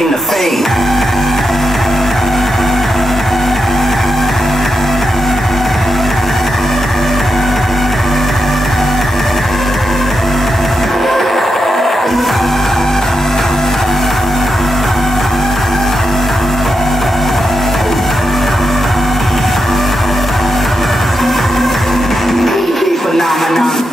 claim fame.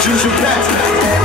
choose your path.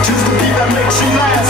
Choose the beat that makes you laugh.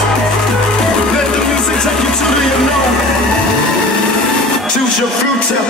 Let the music take you to the unknown. Choose your future.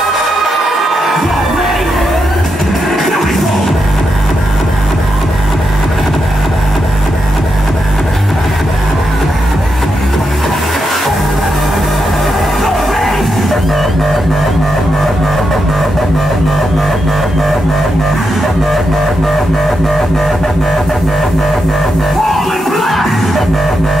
All in black!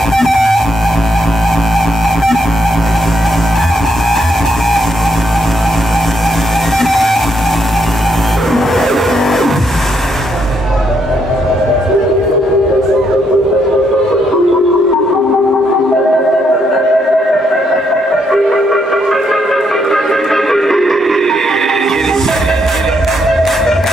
Thank